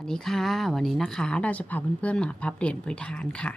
สวัสดีค่ะ วันนี้นะคะเราจะพาเพื่อนๆมาพับเหรียญปรยทานค่ะ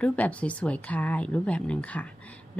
รูปแบบสวยๆค่ะรูปแบบหนึ่งค่ะ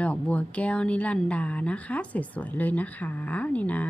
ดอกบัวแก้วนิรันดานะคะ สวยๆเลยนะคะ นี่นะ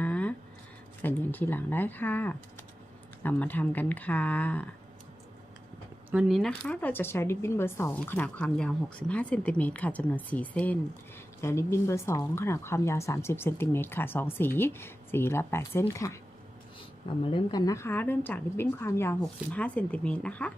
ใส่เหรียญทีหลังได้ค่ะเรามาทำกันค่ะ วันนี้นะคะเราจะใช้ริบบิ้นเบอร์2ขนาดความยาว 65เซนติเมตรค่ะจำนวน 4 เส้นและริบบิ้นเบอร์2ขนาดความยาว 30เซนติเมตรค่ะ 2 สี สีละ 8 เส้นค่ะ เรามาเริ่มกันนะคะ เริ่มจากริบบิ้นความยาว 65เซนติเมตรนะคะ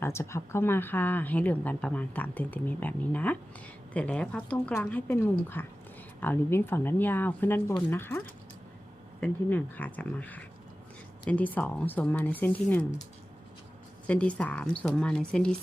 เราจะพับเข้ามาค่ะ ให้เหลื่อมกันประมาณ3เซนติเมตรแบบนี้นะ เสร็จแล้วพับตรงกลางให้เป็นมุมค่ะ เอาริบบิ้นฝั่งด้านยาวขึ้นด้านบนนะคะ เส้นที่ 1 ค่ะจับมาค่ะ เส้นที่ 2 สวมมาในเส้นที่ 1 เส้นที่ 3 สวมมาในเส้นที่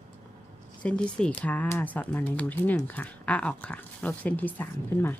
2 เส้นที่ 4 ค่ะ สอดมาในรูที่ 1 ค่ะ อ้าออกค่ะ ลบเส้นที่ 3 ขึ้นมา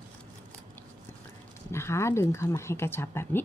นะคะ ดึงเข้ามาให้กระชับแบบนี้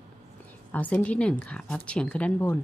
เอาเส้นที่หนึ่งค่ะ พับเฉียงขึ้นด้านบน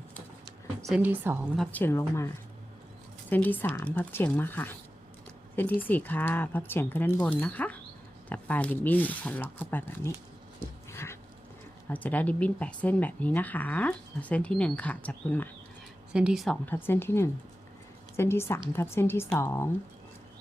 เส้นที่สองพับเฉียงลงมา เส้นที่สามพับเฉียงมาค่ะ เส้นที่สี่ค่ะ พับเฉียงขึ้นด้านบนนะคะ จับปลายริบบิ้นผ่อนล็อกเข้าไปแบบนี้ค่ะ เราจะได้ริบบิ้นแปดเส้นแบบนี้นะคะเอาเส้นที่หนึ่งค่ะ จับขึ้นมา เส้นที่สองทับเส้นที่หนึ่งเส้นที่สามทับเส้นที่สอง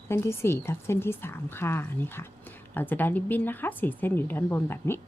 เส้นที่สี่ทับเส้นที่สามค่ะ นี่ค่ะ เราจะได้ริบบิ้นนะคะสี่เส้นอยู่ด้านบนแบบนี้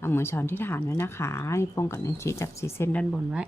เอามือช้อนที่ฐานไว้นะคะนิ้วโป้งกับนิ้วชี้จับสีเส้นด้านบนไว้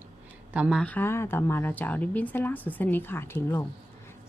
ต่อมาค่ะ ต่อมาเราจะเอาริบบิ้นเส้นล่างสุดเส้นนี้ค่ะทิ้งลง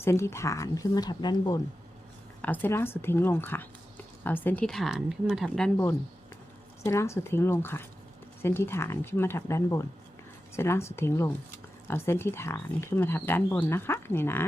เส้นที่ฐานขึ้นมาทับด้านบน เอาเส้นล่างสุดทิ้งลงค่ะ เอาเส้นที่ฐานขึ้นมาทับด้านบน เส้นล่างสุดทิ้งลงค่ะ เส้นที่ฐานขึ้นมาทับด้านบน เส้นล่างสุดทิ้งลงเอาเส้นที่ฐานขึ้นมาทับด้านบนนะคะนี่นะ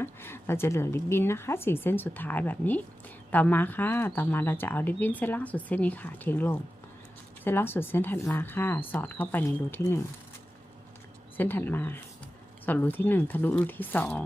เราจะเหลือริบบิ้นนะคะสี่เส้นสุดท้ายแบบนี้ ต่อมาค่ะ ต่อมาเราจะเอาริบบิ้นเส้นล่างสุดเส้นนี้ค่ะทิ้งลง นล่างสุดเส้นถัดมาค่ะ สอดเข้าไปในรูที่หนึ่งเส้นถัดมา สอดรูที่หนึ่งทะลุรูที่สอง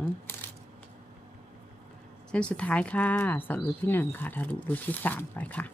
เส้นสุดท้ายค่ะ สอดรูที่หนึ่งค่ะ ทะลุรูที่สามไปค่ะ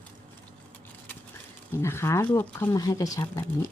นี่นะคะ รวบเข้ามาให้กระชับแบบนี้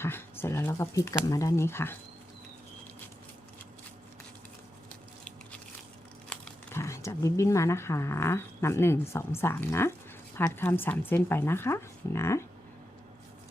ค่ะ เสร็จแล้วเราก็พลิกกลับมาด้านนี้ค่ะ ค่ะ จับริบบิ้นมานะคะ นับหนึ่งสองสามนะ พัดข้ามสามเส้นไปนะคะเห็นนะ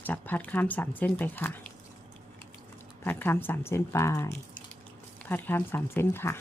จับพัดข้ามสามเส้นไปค่ะ พัดข้ามสามเส้นไป พัดข้ามสามเส้นค่ะ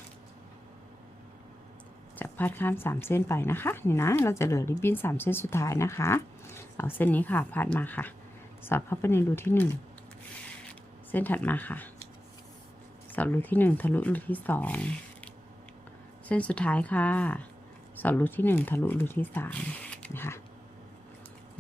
จับพัดข้ามสามเส้นไปนะคะนี่นะ เราจะเหลือริบบิ้นสามเส้นสุดท้ายนะคะ เอาเส้นนี้ค่ะ พัดมาค่ะ สอดเข้าไปในรูที่หนึ่งเส้นถัดมาค่ะ สอดรูที่หนึ่งทะลุรูที่สอง เส้นสุดท้ายค่ะ สอดรูที่หนึ่งทะลุรูที่สามนะคะ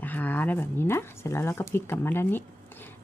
นะคะได้แบบนี้นะ เสร็จแล้วเราก็พลิกกลับมาด้านนี้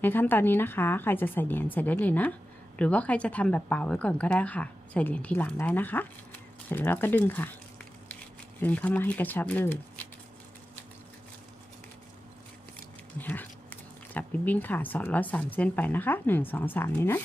ในขั้นตอนนี้นะคะ ใครจะใส่เหรียญใส่ได้เลยนะ หรือว่าใครจะทำแบบเป่าไว้ก่อนก็ได้ค่ะ ใส่เหรียญที่หลังได้นะคะ เสร็จแล้วเราก็ดึงค่ะ ดึงเข้ามาให้กระชับเลยนะคะจับริบบิ้นค่ะสอดลอดสามเส้นไปนะคะหนึ่งสองสามนี้นะ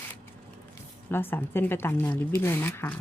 ลอดสามเส้นไปตามแนวริบบิ้นเลยนะคะ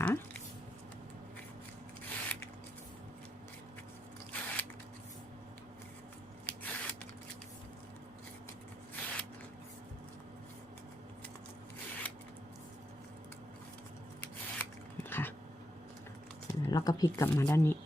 แล้วเราก็พลิกกลับมาด้านนี้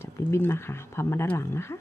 จับริบบิ้นมาค่ะพับมาด้านหลังนะคะ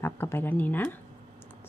พับกลับไปด้านนี้นะ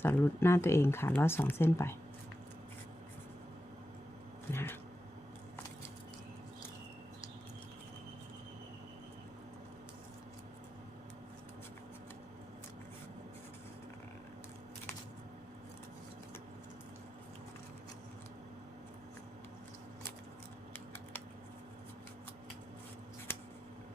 สรุดหน้าตัวเองค่ะลอดสองเส้นไปนะคะ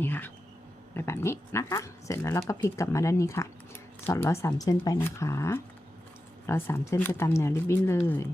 นี่ค่ะได้แบบนี้นะคะ เสร็จแล้วเราก็พลิกกลับมาด้านนี้ค่ะ สอดร้อยสามเส้นไปนะคะร้อยสามเส้นไปตามแนวริบบิ้นเลย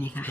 นี่ค่ะ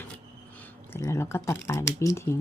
เสร็จแล้วเราก็ตัดปลายริบบิ้นทิ้ง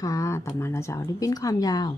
ต่อมาค่ะต่อมาเราจะเอาริบบิ้นความยาว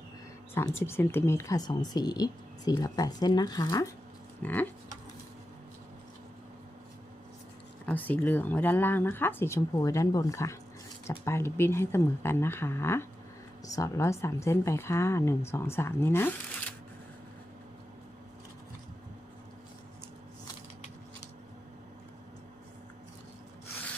30เซนติเมตรค่ะ 2 สี สีละ 8 เส้นนะคะ นะ เอาสีเหลืองไว้ด้านล่างนะคะ สีชมพูไว้ด้านบนค่ะ จับปลายริบบิ้นให้เสมอกันนะคะ สอดร้อยสามเส้นไปค่ะ 1 2 3 นี่นะ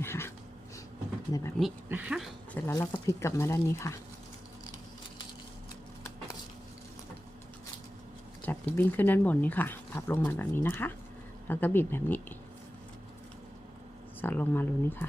นะคะในแบบนี้นะคะ เสร็จแล้วเราก็พลิกกลับมาด้านนี้ค่ะ จับริบบิ้นขึ้นด้านบนนี้ค่ะ พับลงมาแบบนี้นะคะ แล้วก็บีบแบบนี้สอดลงมารูนี้ค่ะ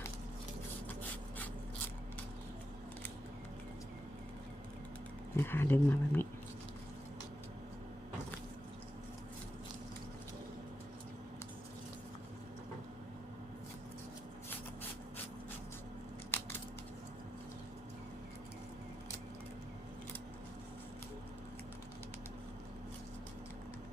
นะคะดึงมาแบบนี้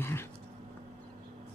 นะคะ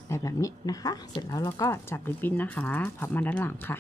ได้แบบนี้นะคะ เสร็จแล้วเราก็จับริบบิ้นนะคะ พับมาด้านหลังค่ะ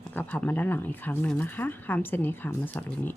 แล้วก็พับมาด้านหลังอีกครั้งหนึ่งนะคะ ข้ามเส้นนี้ค่ะมาสอดรูนี้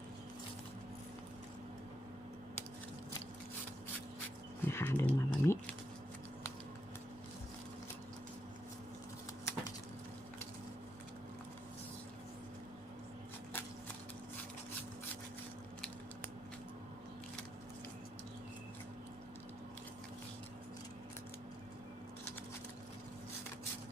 นะคะดึงมาแบบ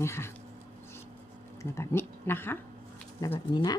นี้นี่ค่ะแบบนี้นะคะ แล้วแบบนี้นะ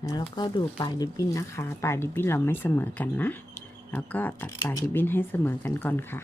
แล้วเราก็ดูปลายริบบิ้นนะคะ ปลายริบบิ้นเราไม่เสมอกันนะ แล้วก็ตัดปลายริบบิ้นให้เสมอกันก่อนค่ะ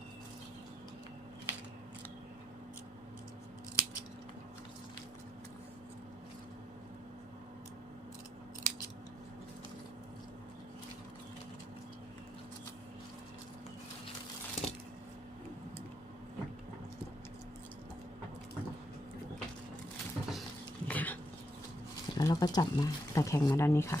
แล้วเราก็จับมาตะแคงมาด้านนี้ค่ะ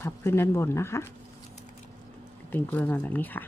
พับขึ้นด้านบนนะคะ เป็นกลวยมาแบบนี้ค่ะ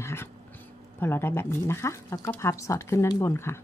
นะคะพอเราได้แบบนี้นะคะ แล้วก็พับสอดขึ้นด้านบนค่ะ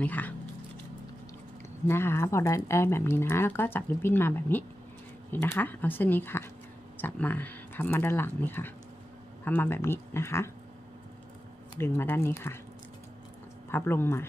นี่ค่ะนะคะพอได้แบบนี้นะแล้วก็จับริบบิ้นมาแบบนี้เห็นนะคะ เอาเส้นนี้ค่ะ จับมาพับมาด้านหลังนี่ค่ะพับมาแบบนี้นะคะ ดึงมาด้านนี้ค่ะ พับลงมา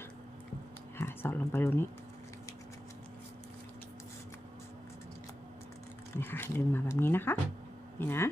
ค่ะสอดลงไปตรงนี้นี่ค่ะดึงมาแบบนี้นะคะนี่นะ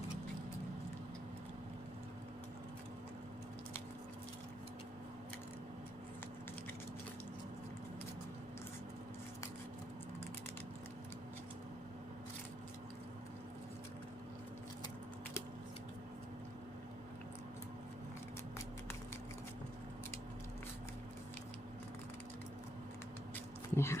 นี่ค่ะ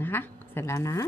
นะคะ เสร็จแล้วนะ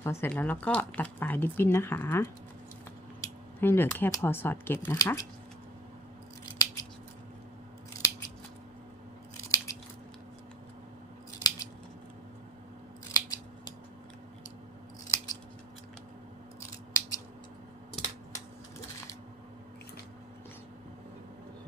พอเสร็จแล้วเราก็ตัดปลายดิบบิ้นนะคะ ให้เหลือแค่พอสอดเก็บนะคะ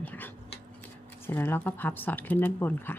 นะคะเสร็จแล้วเราก็พับสอดขึ้นด้านบนค่ะ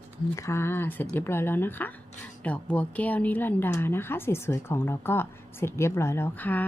นี่ ค่ะ เสร็จเรียบร้อยแล้วนะคะ ดอกบัวแก้วนิรันดานะคะสวยๆของเราก็เสร็จเรียบร้อยแล้วค่ะ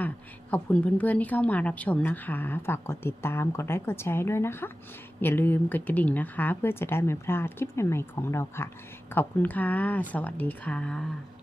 ขอบคุณเพื่อนๆที่เข้ามารับชมนะคะ ฝากกดติดตาม กดไลค์ กดแชร์ด้วยนะคะ อย่าลืมกดกระดิ่งนะคะ เพื่อจะได้ไม่พลาดคลิปใหม่ๆของเราค่ะ ขอบคุณค่ะ สวัสดีค่ะ